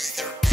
therapy.